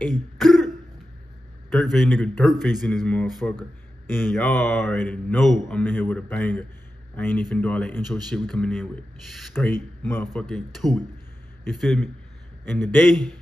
a dirt face nigga, dirt face in this motherfucker. And y'all already know I'm in here with a banger. I ain't even do all that intro shit. We coming in with straight motherfucking to it. You feel me? And today,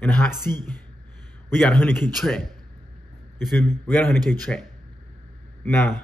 in the hot seat, we got a 100K track. You feel me? We got a 100K track. Now,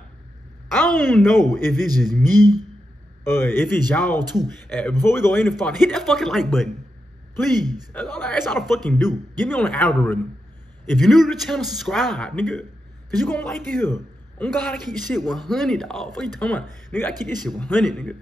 I don't know if it's just me or if it's y'all too. Uh, before we go any farther, hit that fucking like button. Please. That's all I ask y'all to fucking do. Get me on the algorithm. If you're new to the channel, subscribe, nigga. Cause you gonna like it here. On God, I keep shit 100, dog. What you talking about? Nigga, I keep this shit 100, nigga.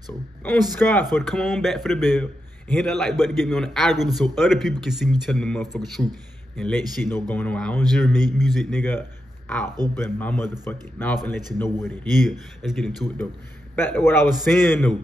So, on subscribe for it. Come on back for the bell. And hit that like button to get me on the algorithm so other people can see me telling the motherfucking truth and let shit know going on. I don't just make music, nigga. I'll open my motherfucking mouth and let you know what it is. Let's get into it, though. Back to what I was saying, though.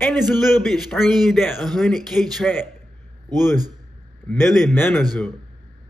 And it's a little bit strange that a 100K track was Melly manager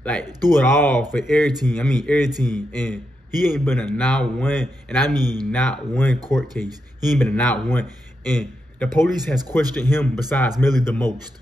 like threw it all for every team. I mean every team, and he ain't been a not one, and I mean not one court case. He ain't been a not one, and the police has questioned him besides Melly the most.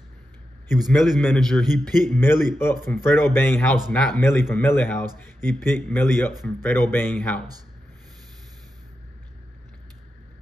He was Melly's manager. He picked Melly up from Fredo Bang house, not Melly from Melly house. He picked Melly up from Fredo Bang house.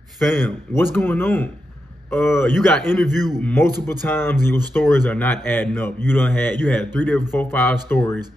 Fam, what's going on? Uh, you got interviewed multiple times and your stories are not adding up. You don't had you had three different four five stories.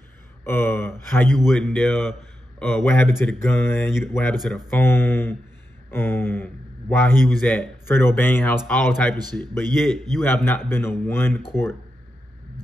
Uh, how you wouldn't there? Uh, what happened to the gun? You, what happened to the phone? Um, why he was at Fredo Bang house? All type of shit. But yet you have not been a one court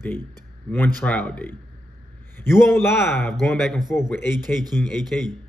date, one trial date. You on live going back and forth with AK King AK,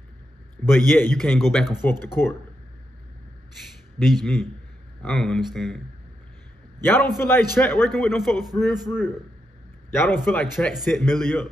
but yet you can't go back and forth to court. Beats me. I don't understand. Y'all don't feel like Track working with them for real, for real. Y'all don't feel like Track set Melly up.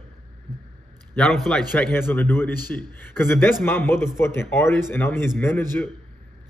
Y'all don't feel like Track has something to do with this shit. Cause if that's my motherfucking artist and I'm his manager,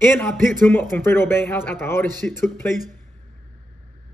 and I picked him up from Fredo Bang House after all this shit took place,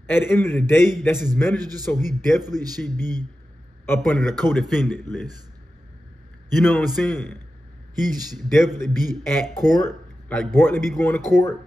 at the end of the day, that's his manager, so he definitely should be up under the co-defendant list. You know what I'm saying? He should definitely be at court, like Bortlen be going to court.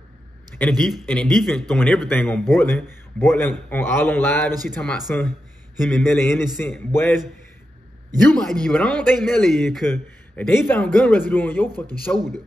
And in, def- and in defense, throwing everything on Bortlen. Bortlen on all on live and she talking about son, him and Melly innocent. Boys, you might be, but I don't think Melly is because they found gun residue on your fucking shoulder.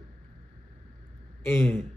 And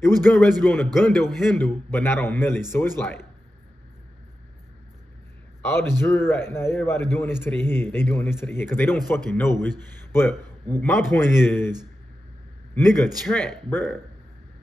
it was gun residue on the gun handle, but not on Melly. So it's like all the jury right now, everybody doing this to their head. They doing this to their head because they don't fucking know it. But my point is, nigga, track, bruh.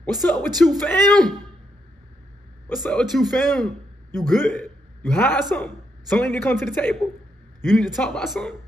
What's up with you, fam? What's up with you, fam? You good? You hide something? Something need to come to the table? You need to talk about something?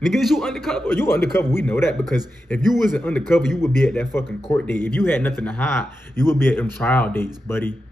Nigga, is you undercover? You undercover, we know that because if you wasn't undercover, you would be at that fucking court date. If you had nothing to hide, you would be at them trial dates, buddy.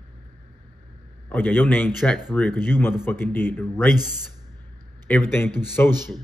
Oh yeah, your name track for real, cause you motherfucking did the race. Everything through social.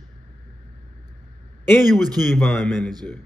And you was King Von manager.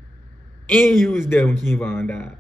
And you was there when King Von died.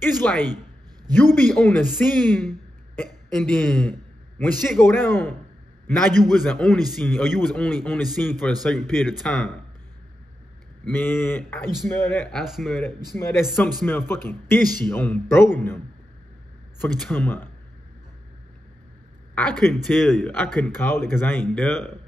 It's like you be on the scene and then when shit go down, now you wasn't on the scene or you was only on the scene for a certain period of time. Man, you smell that? I smell that. You smell that? Something smell fucking fishy on bro them. Fucking talking about. I couldn't tell you. I couldn't call it because I ain't there.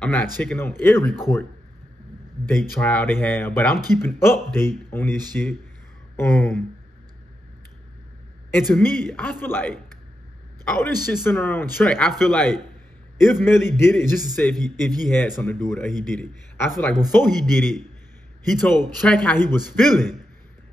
I'm not checking on every court date trial they have, but I'm keeping update on this shit. Um, and to me, I feel like all this shit centered around track. I feel like if Melly did it, just to say if he if he had something to do with it he did it, I feel like before he did it, he told Track how he was feeling.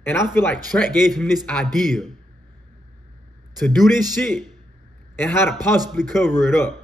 And I feel like Track gave him this idea to do this shit and how to possibly cover it up.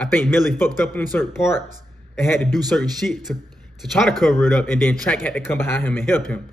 I think Melly fucked up on certain parts and had to do certain shit to, to try to cover it up. And then Track had to come behind him and help him.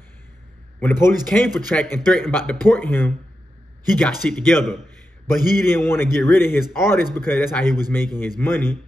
When the police came for Track and threatened about deporting him, he got shit together. But he didn't want to get rid of his artist because that's how he was making his money.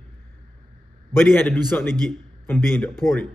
But he had to do something to get from being deported.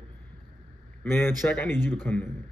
Man, Track, I need you to come in.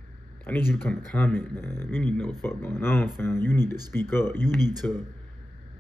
I need you to come and comment, man. We need to know what fuck going on, fam. You need to speak up. You need to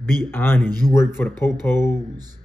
be honest. You work for the Popos.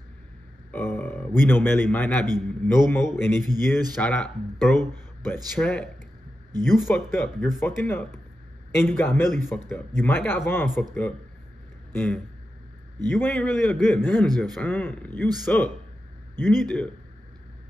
Uh, we know Melly might not be no more, and if he is, shout out, bro. But Track, you fucked up. You're fucking up, and you got Melly fucked up. You might got Von fucked up, and you ain't really a good manager, fam. You suck. You need to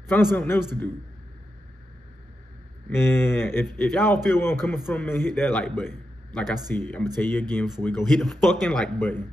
find something else to do. Man, if, if y'all feel where I'm coming from, man, hit that like button. Like I said, I'm gonna tell you again before we go, hit the fucking like button.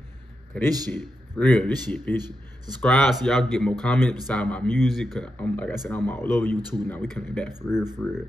Cause this shit, real, this shit bitch. Subscribe so y'all get more comments beside my music. Cause I'm like I said, I'm all over YouTube now. We coming back for real, for real.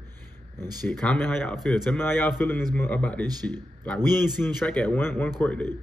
And shit, comment how y'all feel. Tell me how y'all feeling this about this shit. Like we ain't seen Track at one one court date.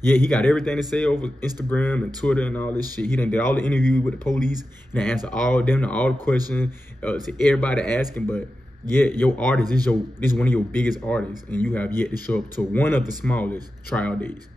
Yeah, he got everything to say over Instagram and Twitter and all this shit. He done did all the interviews with the police. and done answered all them, all the questions uh, to everybody asking. But yeah, your artist is your this is one of your biggest artists, and you have yet to show up to one of the smallest trial days.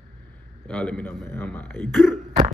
Y'all let me know, man. I'm out.